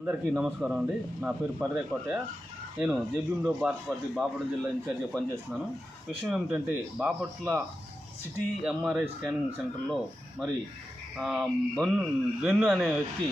అందరికీ నమస్కారం అండి. నా పేరు పర్రే కోటయ్య. నేను జేబీఎంలో భారత్ పార్టీ బాపట్ల జిల్లా ఇన్ఛార్జిగా పనిచేస్తున్నాను. విషయం ఏమిటంటే బాపట్ల సిటీ ఎంఆర్ఐ స్కానింగ్ సెంటర్లో మరి బన్ బన్ను బెన్ను అనే వ్యక్తి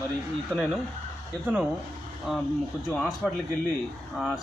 మరి ఇతనేను. ఇతను కొంచెం హాస్పిటల్కి వెళ్ళి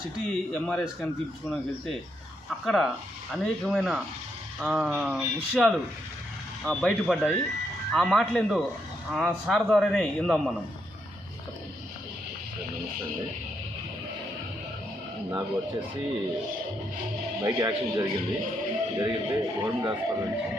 సిటీ ఎంఆర్ఐ స్కాన్ తీపించుకోవడానికి వెళ్తే అక్కడ అనేకమైన విషయాలు బయటపడ్డాయి. ఆ మాటలేందో ఆ సార్ ద్వారానే ఇందాం మనం. నమస్తే అండి. నాకు వచ్చేసి బైక్ యాక్సిడెంట్ జరిగింది. జరిగితే గవర్నమెంట్ హాస్పిటల్ నుంచి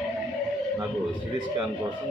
నాకు సిటీ స్కాన్ కోసం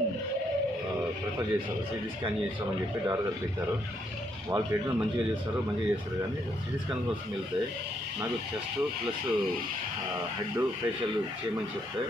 ప్రిఫర్ చేశారు. సిటీ స్కాన్ చేస్తామని చెప్పి డాక్టర్ గారు పెట్టారు. వాళ్ళు ట్రీట్మెంట్ మంచిగా చేస్తారు మంచిగా చేస్తారు. కానీ సిటీ స్కాన్ కోసం వెళ్తే నాకు చెస్ట్ ప్లస్ హెడ్ ఫేషియల్ చేయమని చెప్తే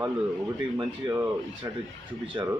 వాళ్ళు ఒకటి మంచిగా ఇచ్చినట్టు చూపించారు.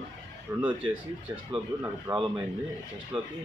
రెండు వచ్చేసి చెస్ట్లోకి నాకు ప్రాబ్లం అయింది. చెస్ట్లోకి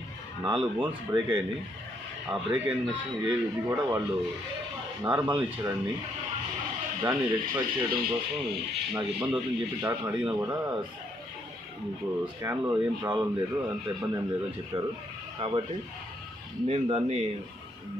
నాలుగు బోన్స్ బ్రేక్ అయినాయి. ఆ బ్రేక్ అయిన మిషన్ ఏ ఇది కూడా వాళ్ళు నార్మల్ ఇచ్చారు అన్ని. దాన్ని రెక్టిఫై చేయడం కోసం నాకు ఇబ్బంది అవుతుందని చెప్పి డాక్టర్ అడిగినా కూడా మీకు స్కాన్లో ఏం ప్రాబ్లం లేదు అంత ఇబ్బంది ఏం లేదు అని చెప్పారు. కాబట్టి నేను దాన్ని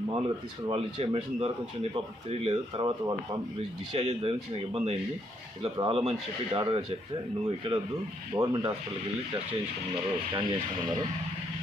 మామూలుగా తీసుకుని వాళ్ళు ఇచ్చే మెడిసిన్ ద్వారా కొంచెం నేను పాపం తెలియలేదు. తర్వాత వాళ్ళు పంప్ డిశ్చార్జ్ అయిన దగ్గర నుంచి నాకు ఇబ్బంది అయింది. ఇట్లా ప్రాబ్లం అని చెప్పి డాక్టర్ గారు చెప్తే నువ్వు ఇక్కడ వద్దు గవర్నమెంట్ హాస్పిటల్కి వెళ్ళి టెస్ట్ చేయించుకున్నారు స్కాన్ చేయించుకున్నారు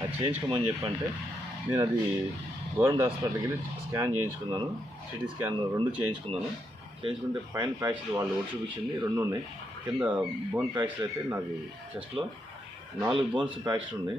అది చేయించుకోమని చెప్పంటే నేను అది గవర్నమెంట్ హాస్పిటల్కి వెళ్ళి స్కాన్ చేయించుకున్నాను సిటీ స్కాన్ రెండు చేయించుకున్నాను. చేయించుకుంటే పైన ప్యాక్స్లు వాళ్ళు ఒకటి చూపించింది రెండు ఉన్నాయి. కింద బోన్ ఫ్రాక్చర్ అయితే నాకు చెస్ట్లో నాలుగు బోన్స్ ప్యాక్స్లు ఉన్నాయి.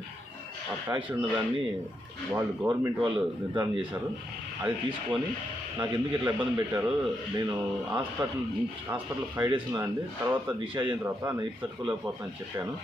ఆ ప్యాక్స్లు ఉన్నదాన్ని వాళ్ళు గవర్నమెంట్ వాళ్ళు నిర్ధారణ చేశారు. అది తీసుకొని నాకు ఎందుకు ఇట్లా ఇబ్బంది పెట్టారు? నేను హాస్పిటల్ హాస్పిటల్ ఫైవ్ డేస్ ఉన్నా అండి. తర్వాత డిశ్చార్జ్ అయిన తర్వాత నేను తట్టుకోలేకపోతానని చెప్పాను.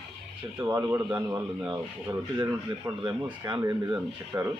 చెప్తే వాళ్ళు కూడా దాని వాళ్ళు నా- ఒక రొట్టి జరిగినట్టు నొప్పి ఉంటుందేమో స్కాన్లు ఏం లేదని చెప్పారు.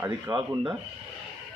అది కాకుండా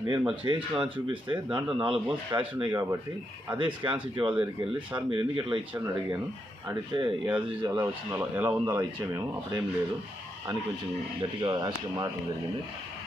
నేను మళ్ళీ చేయించుకున్నాను చూపిస్తే దాంట్లో నాలుగు బోన్స్ ప్యాచ్ ఉన్నాయి కాబట్టి అదే స్కాన్ సిటీ వాళ్ళ దగ్గరికి వెళ్ళి సార్ మీరు ఎందుకు ఇట్లా ఇచ్చారని అడిగాను. అడిగితే యాజ్ అలా ఎలా వచ్చిందో అలా ఎలా ఉందో అలా ఇచ్చామేమో అప్పుడేం లేదు. అని కొంచెం గట్టిగా యాష్గా మాట్లాడడం జరిగింది.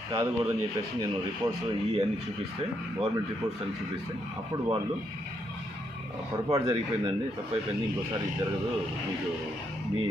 కాదుకూడదని చెప్పేసి నేను రిపోర్ట్స్ ఈ అన్ని చూపిస్తే గవర్నమెంట్ రిపోర్ట్స్ అన్ని చూపిస్తే అప్పుడు వాళ్ళు "ఆ, పొరపాటు జరిగిపోయిందండి. తప్పైపోయింది. ఇంకోసారి జరగదు. మీకు మీ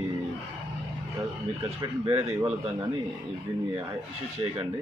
మీరు ఖర్చు పెట్టిన వేరేది ఇవ్వగలుగుతాం కానీ దీన్ని ఇష్యూ చేయకండి.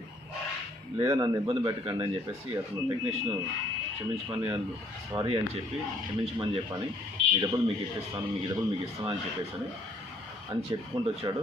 లేదా నన్ను ఇబ్బంది పెట్టకండి అని చెప్పేసి అతను టెక్నీషియన్ క్షమించమని సారీ అని చెప్పి క్షమించమని చెప్పని మీ డబ్బులు మీకు ఇప్పిస్తాను. మీకు డబ్బులు మీకు ఇస్తాను అని చెప్పేసి అని అని చెప్పుకుంటూ వచ్చాడు.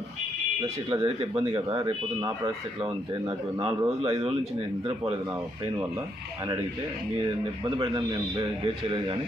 ప్లస్ ఇట్లా జరిగితే ఇబ్బంది కదా రేపు నా పరిస్థితి ఎట్లా ఉంటే నాకు నాలుగు రోజులు ఐదు రోజుల నుంచి నేను నిద్రపోలేదు నా పెయిన్ వల్ల అని అడిగితే మీరు ఇబ్బంది పడిందని నేను గేట్ చేయలేదు కానీ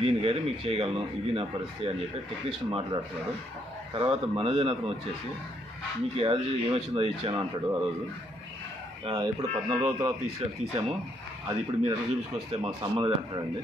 దీనికైతే మీకు చేయగలను ఇది నా పరిస్థితి అని చెప్పి టెక్నీషియన్ మాట్లాడుతున్నాడు. తర్వాత మనోజన్ అతను వచ్చేసి మీకు యాజ్ ఏమొచ్చిందో ఇచ్చాను అంటాడు ఆ రోజు. ఎప్పుడు పద్నాలుగు రోజుల తర్వాత తీసా తీసాము అది ఇప్పుడు మీరు ఎట్లా చూపించుకొస్తే మాకు సంబంధం అంటాడండి.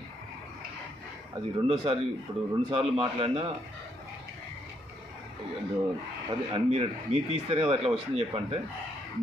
అది రెండోసారి ఇప్పుడు రెండుసార్లు మాట్లాడినా మీరు మీరు తీస్తేనే అది అట్లా వచ్చిందని చెప్పంటే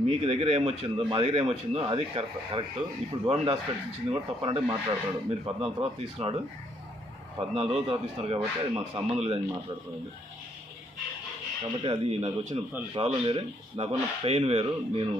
మీకు దగ్గర ఏమొచ్చిందో మా దగ్గర ఏమొచ్చిందో అది కరెక్ట్ కరెక్ట్. ఇప్పుడు గవర్నమెంట్ హాస్పిటల్ ఇచ్చింది కూడా తప్పనంటే మాట్లాడుతున్నాడు మీరు పద్నాలుగు తర్వాత తీసుకున్నాడు. పద్నాలుగు రోజుల తర్వాత తీసుకున్నారు కాబట్టి అది మాకు సంబంధం లేదని మాట్లాడుతున్నాడు. కాబట్టి అది నాకు వచ్చిన ప్రాబ్లం వేరే. నాకున్న పెయిన్ వేరు. నేను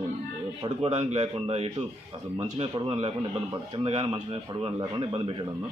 పడుకోవడానికి లేకుండా ఎటు అసలు మంచి మీద పడుకోవడం లేకుండా ఇబ్బంది పడ కింద కానీ మంచం మీద పడుకోవడం లేకుండా ఇబ్బంది పెట్టాడు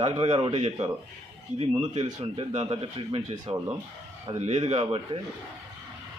డాక్టర్ గారు ఒకటే చెప్పారు. ఇది ముందు తెలుసుంటే దాని తగ్గ ట్రీట్మెంట్ చేసేవాళ్ళం. అది లేదు కాబట్టి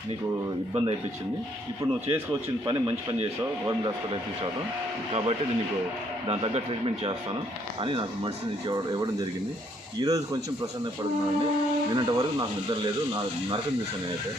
నీకు ఇబ్బంది అయిపించింది ఇప్పుడు నువ్వు చేసుకోవచ్చిన పని మంచి పని చేసావు గవర్నమెంట్ హాస్పిటల్ తీసుకోవడం కాబట్టి నేను నీకు దాని తగ్గ ట్రీట్మెంట్ చేస్తాను అని నాకు మెడిసిన్ ఇవ్వడం ఇవ్వడం జరిగింది. ఈరోజు కొంచెం ప్రసన్న పడుతున్నానండి. నిన్నటి వరకు నాకు నిద్ర లేదు. నా నరకం చూసాను నేనైతే.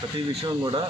ప్రతి విషయం కూడా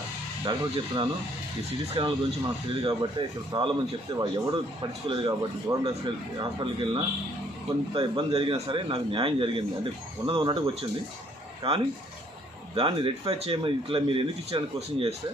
డాక్టర్ చెప్తున్నాను. ఈ సిటీ స్కానాల గురించి మనకు తెలియదు కాబట్టి ఇక్కడ ప్రాబ్లం అని చెప్తే వాళ్ళు ఎవరు పట్టించుకోలేదు కాబట్టి గవర్నమెంట్ హాస్పిటల్ హాస్పిటల్కి వెళ్ళినా కొంత ఇబ్బంది జరిగినా సరే నాకు న్యాయం జరిగింది. అంటే ఉన్నది ఉన్నట్టు వచ్చింది. కానీ దాన్ని రెక్టిఫై చేయమని ఇట్లా మీరు ఎందుకు ఇచ్చారని క్వశ్చన్ చేస్తే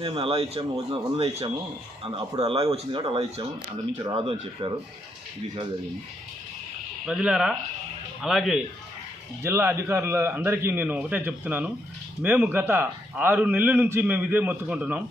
మేము అలా ఇచ్చాము ఉన్నదే ఇచ్చాము అని అప్పుడు అలాగే వచ్చింది కాబట్టి అలా ఇచ్చాము అందు నుంచి రాదు అని చెప్పారు. ఇది సార్ జరిగింది. ప్రజలారా అలాగే జిల్లా అధికారుల అందరికీ నేను ఒకటే చెప్తున్నాను. మేము గత ఆరు నెలల నుంచి మేము ఇదే మొత్తుకుంటున్నాం.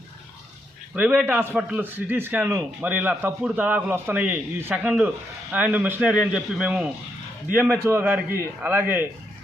ప్రైవేట్ హాస్పిటల్ సిటీ స్కాను మరి ఇలా తప్పుడు తలాకులు వస్తున్నాయి ఈ సెకండ్ అండ్ మిషనరీ అని చెప్పి మేము డిఎంహెచ్ఓ గారికి అలాగే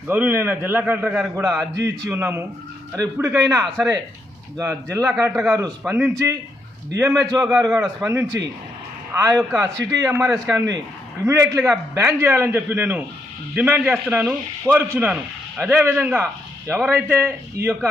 గౌరవులైన జిల్లా కలెక్టర్ గారికి కూడా అర్జీ ఇచ్చి ఉన్నాము. మరి ఇప్పటికైనా సరే జిల్లా కలెక్టర్ గారు స్పందించి డిఎంహెచ్ఓ గారు కూడా స్పందించి ఆ యొక్క సిటీ ఎంఆర్ఐ స్కాన్ని ఇమీడియట్లీగా బ్యాన్ చేయాలని చెప్పి నేను డిమాండ్ చేస్తున్నాను కోరుచున్నాను. అదేవిధంగా ఎవరైతే ఈ యొక్క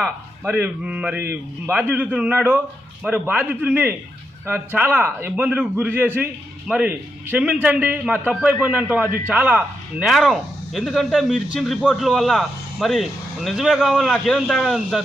మరి మరి బాధితుడు ఉన్నాడో మరి బాధితుడిని చాలా ఇబ్బందులకు గురి చేసి మరి క్షమించండి మా తప్పు అయిపోయిందంటాం అది చాలా నేరం. ఎందుకంటే మీరు ఇచ్చిన రిపోర్టుల వల్ల మరి నిజమే కావాలి నాకేం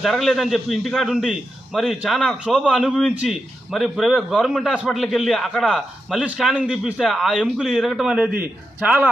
జరగలేదని చెప్పి ఇంటికాడుండి మరి చాలా క్షోభ అనుభవించి మరి ప్రైవేట్ గవర్నమెంట్ హాస్పిటల్కి వెళ్ళి అక్కడ మళ్ళీ స్కానింగ్ తీపిస్తే ఆ ఎముకలు ఇరగటం అనేది చాలా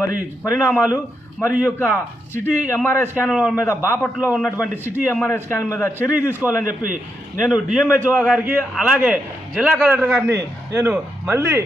మరి పరిణామాలు. మరి యొక్క సిటీ ఎంఆర్ఐ స్కాన్ మీద బాపట్లో ఉన్నటువంటి సిటీ ఎంఆర్ఐ స్కాన్ మీద చర్య తీసుకోవాలని చెప్పి నేను డిఎంహెచ్ఓ గారికి అలాగే జిల్లా కలెక్టర్ గారిని నేను మళ్ళీ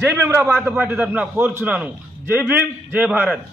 జై భీమ్రా భారత పార్టీ తరఫున కోరుచున్నాను. జై భీమ్ జై భారత్.